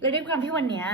แล้วด้วยความที่วันเนี้ย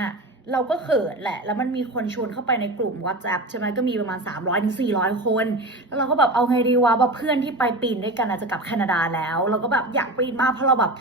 เราก็เขินแหละ แล้วมันมีคนชวนเข้าไปในกลุ่ม WhatsApp ใช่ไหมก็มีประมาณ 300ถึง400คน แล้วเราก็แบบเอาไงดีวะว่าเพื่อนที่ไปปีนด้วยกันอาจจะกลับแคนาดาแล้ว เราก็แบบอยากปีนมากเพราะเราแบบ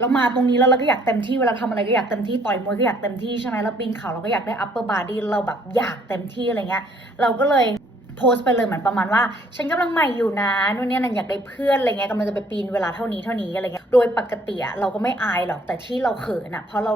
เรามาตรงนี้แล้วเราก็อยากเต็มที่เวลาทำอะไรก็อยากเต็มที่ต่อยมวยก็อยากเต็มที่ใช่ไหมแล้วปีนเขาเราก็อยากได้ upper body เราแบบอยากเต็มที่อะไรเงี้ย เราก็เลย โพสต์ไปเลยเหมือนประมาณว่า ฉันกำลังใหม่อยู่นะนู่นเนี่ยนั่นอยากได้เพื่อนอะไรเงี้ยกำลังจะไปปีนเวลาเท่านี้เท่านี้อะไรเงี้ยโดยปกติอะเราก็ไม่อายหรอกแต่ที่เราเขินอะเพราะเรา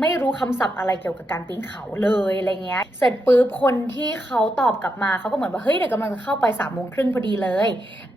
ไม่รู้คำศัพท์อะไรเกี่ยวกับการปีนเขาเลยอะไรเงี้ยเสร็จปุ๊บคนที่เขาตอบกลับมาเขาก็เหมือนว่าเฮ้ยเดี๋ยวกำลังจะเข้าไปสามโมงครึ่งพอดีเลย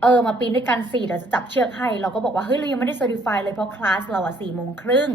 เออมาปีนด้วยกันสี่เดี๋ยวจะจับเชือกให้เราก็บอกว่าเฮ้ยเรายังไม่ได้เซอร์ติฟายเลยเพราะคลาสเราอะสี่โมงครึ่ง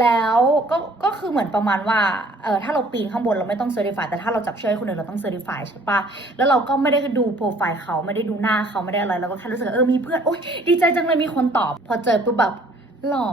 แล้วก็ก็คือเหมือนประมาณว่าเออถ้าเราปีนข้างบนเราไม่ต้องเซอร์ติฟายแต่ถ้าเราจับเชือกคนอื่นเราต้องเซอร์ติฟายใช่ปะแล้วเราก็ไม่ได้ดูโปรไฟล์เขาไม่ได้ดูหน้าเขาไม่ได้อะไรแล้วก็แค่รู้สึกว่าเออมีเพื่อนโอ๊ยดีใจจังเลยมีคนตอบ พอเจอปุ๊บแบบหล่อ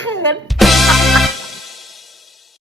เขิน